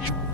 you